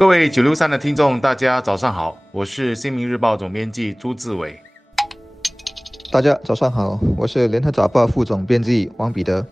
各位九六三的听众，大家早上好，我是新民日报总编辑朱志伟。大家早上好，我是联合早报副总编辑王彼得。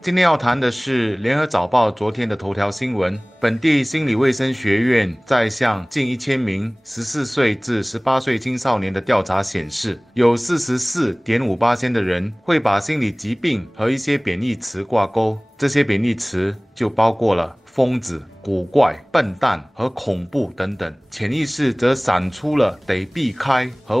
今天要谈的是联合早报昨天的头条新闻：本地心理卫生学院在向近一千名十四岁至十八岁青少年的调查显示，有四十四点五八千的人会把心理疾病和一些贬义词挂钩，这些贬义词就包括了疯子。古怪、笨蛋和恐怖等等，潜意识则闪出了得避开和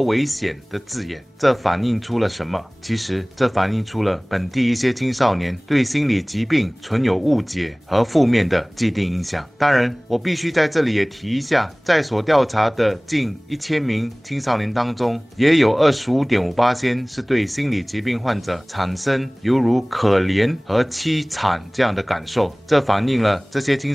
危险的字眼。这反映出了什么？其实，这反映出了本地一些青少年对心理疾病存有误解和负面的既定印象。当然，我必须在这里也提一下，在所调查的近一千名青少年当中，也有二十五点五八千是对心理疾病患者产生犹如可怜和凄惨这样的感受。这反映了这些青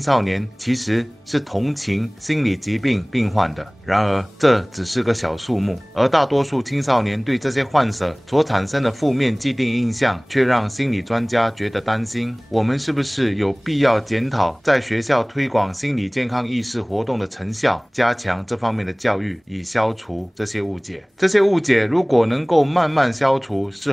少年。其实是同情心理疾病病患的，然而这只是个小数目，而大多数青少年对这些患者所产生的负面既定印象，却让心理专家觉得担心。我们是不是有必要检讨在学校推广心理健康意识活动的成效，加强这方面的教育，以消除这些误解？这些误解如果能够慢慢消除，是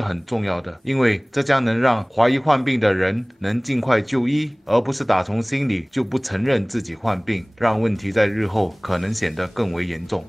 很重要的，因为这将能让怀疑患病的人能尽快就医，而不是打从心里就不承。承认自己患病，让问题在日后可能显得更为严重。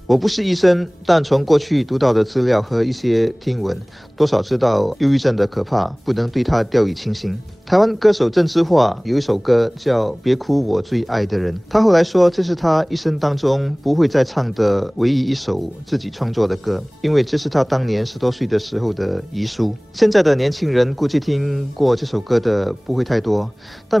我不是医生，但从过去读到的资料和一些听闻，多少知道忧郁症的可怕，不能对他掉以轻心。台湾歌手郑智化有一首歌叫《别哭，我最爱的人》。他后来说，这是他一生当中不会再唱的唯一一首自己创作的歌，因为这是他当年十多岁的时候的遗书。现在的年轻人估计听过这首歌的不会太多，但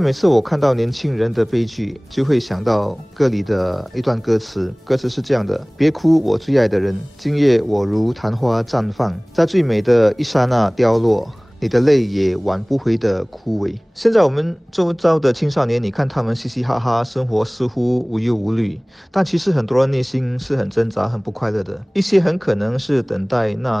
每次我看到年轻人的悲剧，就会想到歌里的一段歌词。歌词是这样的：别哭，我最爱的人，今夜我如昙花绽放，在最美的一刹那凋落。你的泪也挽不回的枯萎。现在我们周遭的青少年，你看他们嘻嘻哈哈，生活似乎无忧无虑，但其实很多人内心是很挣扎、很不快乐的。一些很可能是等待那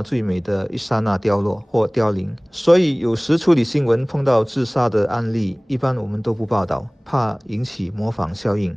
最美的一刹那凋落或凋零。所以有时处理新闻碰到自杀的案例，一般我们都不报道，怕引起模仿效应。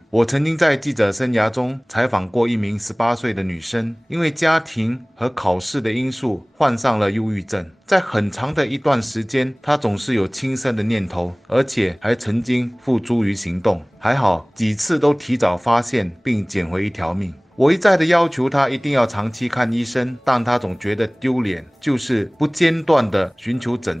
我曾经在记者生涯中采访过一名十八岁的女生，因为家庭和考试的因素患上了忧郁症。在很长的一段时间，她总是有轻生的念头，而且还曾经付诸于行动。还好几次都提早发现并捡回一条命。我一再的要求他一定要长期看医生，但他总觉得丢脸，就是不间断的寻求诊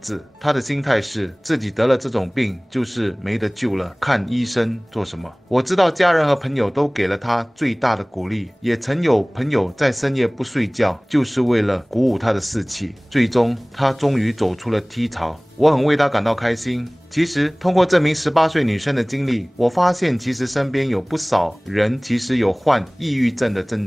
治。他的心态是自己得了这种病就是没得救了，看医生做什么？我知道家人和朋友都给了他最大的鼓励，也曾有朋友在深夜不睡觉，就是为了鼓舞他的士气。最终，他终于走出了低潮。我很为他感到开心。其实，通过这名十八岁女生的经历，我发现其实身边有不少人其实有患抑郁症的症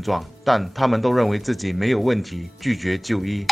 状，但他们都认为自己没有问题，拒绝就医。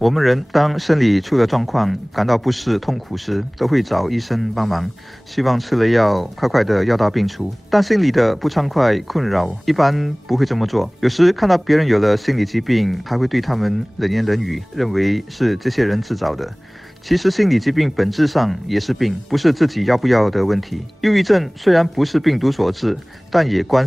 我们人当生理出了状况，感到不适、痛苦时，都会找医生帮忙，希望吃了药快快的药到病除。但心里的不畅快、困扰，一般不会这么做。有时看到别人有了心理疾病，还会对他们冷言冷语，认为是这些人自找的。其实心理疾病本质上也是病，不是自己要不要的问题。忧郁症虽然不是病毒所致，但也关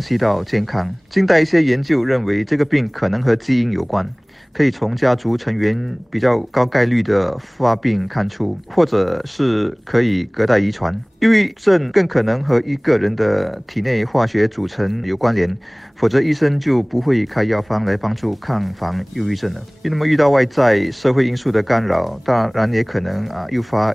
系到健康。近代一些研究认为，这个病可能和基因有关。可以从家族成员比较高概率的发病看出，或者是可以隔代遗传。忧郁症更可能和一个人的体内化学组成有关联，否则医生就不会开药方来帮助抗防忧郁症了。那么遇到外在社会因素的干扰，当然也可能啊诱发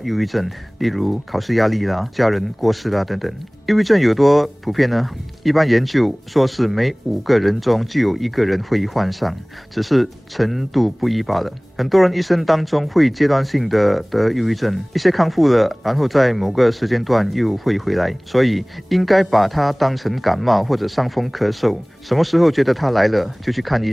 忧郁症，例如考试压力啦、家人过世啦等等。忧郁症有多普遍呢？一般研究说是每五个人中就有一个人会患上，只是程度不一罢了。很多人一生当中会阶段性的得忧郁症，一些康复了，然后在某个时间段又会回来，所以应该把它当成感冒或者伤风咳嗽，什么时候觉得它来了就去看医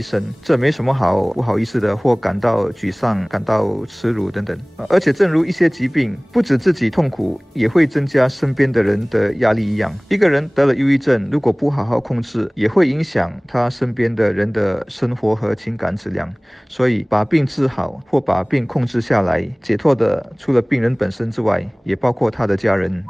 生，这没什么好不好意思的，或感到沮丧、感到耻辱等等。而且正如一些疾病不止自己痛苦，也会增加身边的人的压力一样，一个人得了忧郁症，如果不好好控制，也会影响他身边的人的生活和情感质量。所以把病治。好，或把病控制下来，解脱的除了病人本身之外，也包括他的家人。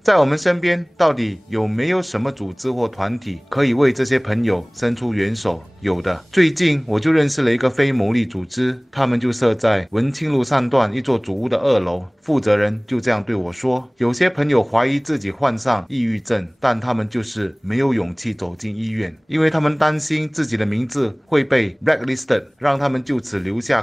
在我们身边，到底有没有什么组织或团体可以为这些朋友伸出援手？有的。最近我就认识了一个非牟利组织，他们就设在文清路上段一座主屋的二楼。负责人就这样对我说：“有些朋友怀疑自己患上抑郁症，但他们就是没有勇气走进医院，因为他们担心自己的名字会被 blacklisted，让他们就此留下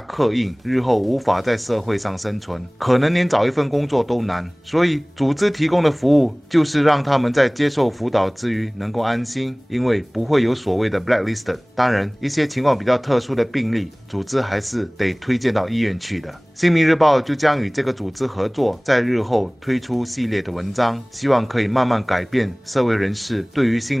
刻印，日后无法在社会上生存，可能连找一份工作都难。所以组织提供的服务就是让他们在接受辅导之余能够安心，因为不会有所谓的 blacklisted。当当然，一些情况比较特殊的病例，组织还是得推荐到医院去的。”《新民日报》就将与这个组织合作，在日后推出系列的文章，希望可以慢慢改变社会人士对于心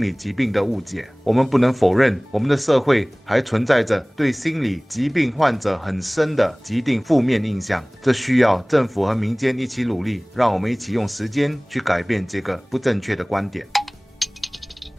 理疾病的误解。我们不能否认，我们的社会还存在着对心理疾病患者很深的既定负面印象，这需要政府和民间一起努力，让我们一起用时间去改变这个不正确的观点。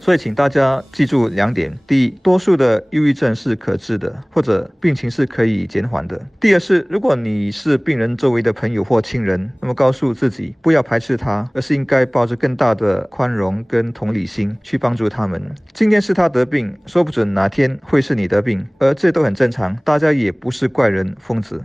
所以，请大家记住两点：第一，多数的忧郁症是可治的，或者病情是可以减缓的；第二是，如果你是病人周围的朋友或亲人，那么告诉自己不要排斥他，而是应该抱着更大的宽容跟同理心去帮助他们。今天是他得病，说不准哪天会是你得病，而这都很正常，大家也不是怪人、疯子。